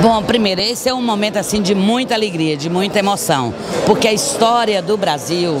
Bom, primeiro, esse é um momento assim de muita alegria, de muita emoção, porque a história do Brasil,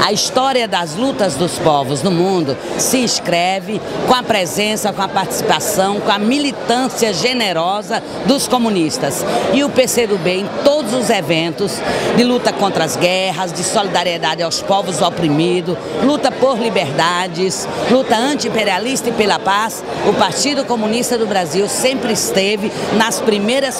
a história das lutas dos povos no mundo se escreve com a presença, com a participação, com a militância generosa dos comunistas. E o PCdoB em todos os eventos de luta contra as guerras, de solidariedade aos povos oprimidos, luta por liberdades, luta anti-imperialista e pela paz, o Partido Comunista do Brasil sempre esteve nas primeiras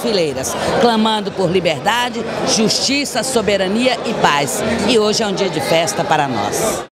fileiras, clamando por liberdade, justiça, soberania e paz. E hoje é um dia de festa para nós.